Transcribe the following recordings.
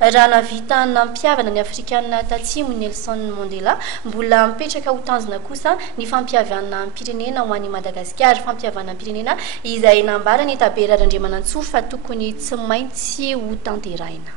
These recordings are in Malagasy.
Raha nahavita nampihavana ny Afrikana Tatsimo i Nelson Mandela, mbola mipetraka ho tanjona kosa ny fampihavanam-pirenena ho an'i Madagasikara, fampihavanam-pirenena izay nambaran'i Tabera Randriamanantsoa fa tokony tsy maintsy ho tanterahina.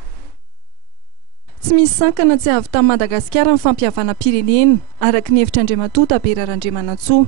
Tsy misy sakana tsy avy tamin'i Madagasikara ny fampihavanam-pirenena, araka ny hevitr'Andriamatoa Tabera Randriamanantsoa.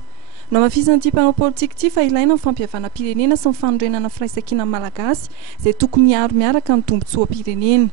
Namafisin'ity mpanao politika ity fa ilaina ny fampihavanam-pirenena sy ny fanorenana ny firaisankinan'ny Malagasy izay tokony hiaro miaraka ny tombotsoam-pirenena.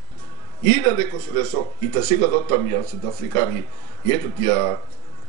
Inona ny reconciliation hitasika zao tany any Sud Africa ary eto dia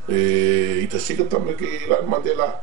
hitasika tamin'ny rani Mandela?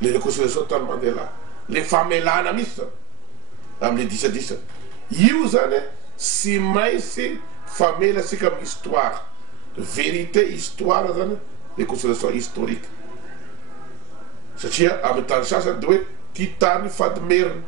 Le reconciliation tany Mandela, le famelana mihitsy zany amle disadisa io zany tsy maintsy famela sika amin'ny histoire, vérité histoire zany reconciliation historique satria amin'ny tany sasany de hoe ty tany fady merina.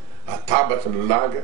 atabatry ny langa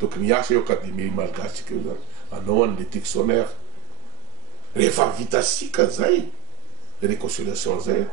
tokony hiasa eo Academie Malgache-tsika eo zany anao any le dictionnaire rehefa vita sika zay reconciliation zay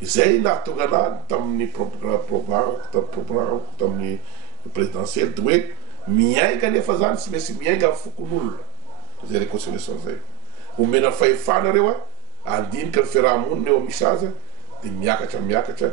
izay nahatonga anah tamin'ny programme programme programme tamin'ny présidentielle de hoe miainga nefa zany tsy maintsy miainga amin'ny fokonolona zay reconciliation zay omena fahefana reo a andinika ny fiarahamonina eo misy aza de miakatra miakatra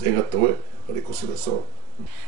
zay natao hoe réconciliation.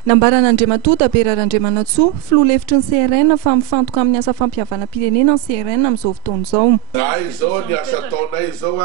Nambaran'Andriamatoa Tabera Randriamanantsoa, filoha lefitry ny CRN fa mifantoka amin'ny asa fampihavanam-pirenena ny CRN amin'izao fotoana izao. Raha izao ny asa ataonay izao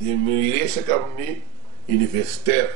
dia miresaka amin'ny universitaires,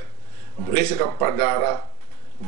miresaka amin'ny mpandraharaha,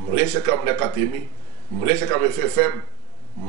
miresaka amin'ny academie, miresaka amin'ny FFM,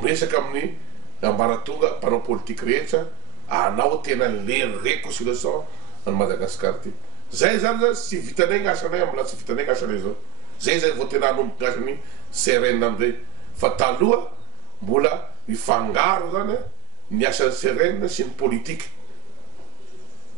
miresaka amin'ny ambaratonga, mpanao politique rehetra hanao tena le réconciliation. any Madagascar ty zay zany zany tsy vitanay ny asanay ary mbola tsy vitanay ny asanay zao zay zay vao tena hanomboka ny asan'ny CRN amizay fa taloha mbola mifangaro zany ny asan'ny CRN sy ny politique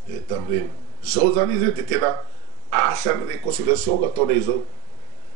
zay tamreny zao zany izy de tena asan'ny reconciliation no ataonay zao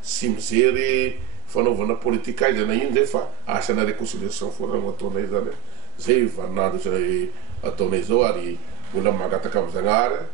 tsy mijery fanaovana politique aiza na ino zay fa asana reconciliation foana no ataonay zany zay vaninandro zay ataonay zao ary Mbola mangataka am Zagnahary a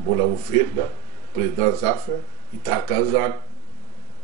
mbola ho velona président Zaf hitarika an zany.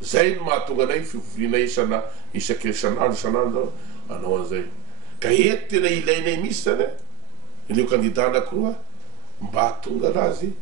Zay no mahatonga anay fivoriana isana isaka isanandro isanandro anao an zay. Ka eto tena ilainay mihitsy zany a ireo candidat anakiroa mba tonga la azy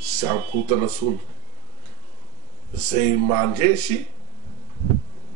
zankorotana sony. Zay mandresy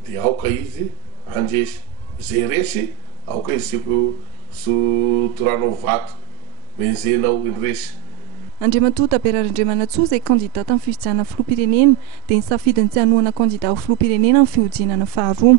de aoka izy handresy. Zay resy aoka izy Zo toranao vato menzena o indresy. Andriamatoa Tabera Randriamanantsoa izay kandida tamin'ny fifidianana filoham-pirenena dia nisafidy ny tsy hanohana kandida ho filoham-pirenena amin'ny fihodinana faharoa.